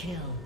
kill.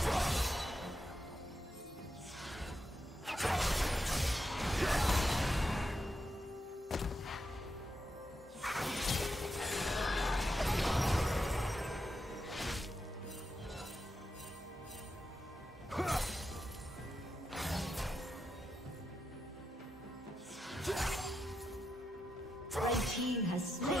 Has slain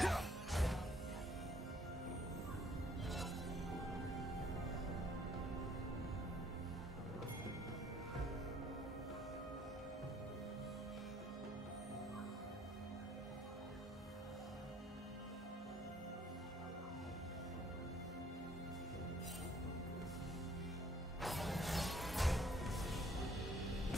Huh.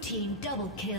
Team double kill.